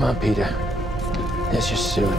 Come on, Peter. Let's just do it.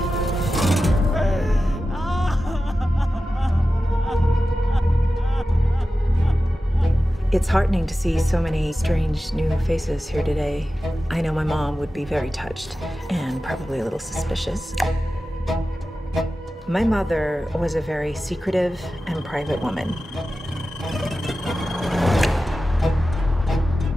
It's heartening to see so many strange new faces here today. I know my mom would be very touched and probably a little suspicious. My mother was a very secretive and private woman.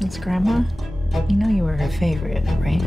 It's Grandma. You know you were her favorite, right?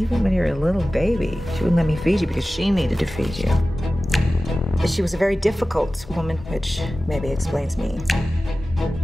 Even when you were a little baby, she wouldn't let me feed you because she needed to feed you. She was a very difficult woman, which maybe explains me.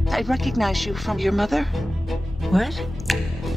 I recognize you from your mother. What?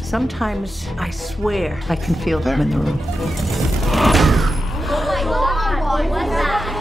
Sometimes I swear I can feel them in the room. Oh my god, what's that?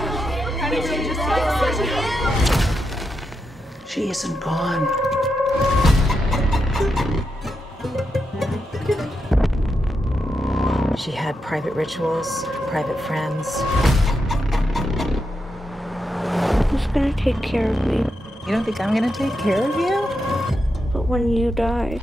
She isn't gone. She had private rituals, private friends. Who's gonna take care of me? You don't think I'm gonna take care of you? But when you die,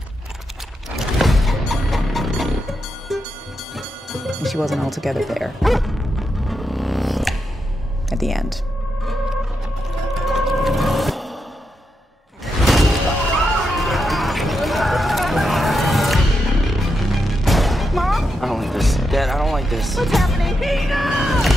She wasn't altogether there. At the end. Dad, I don't like.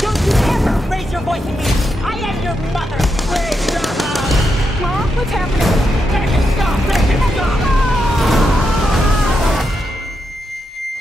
Don't you ever raise your voice at me! I am your mother! Raise your! Mom, what's happening? Make it stop! Make it stop!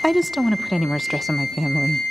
I just don't want to put any more stress on my family.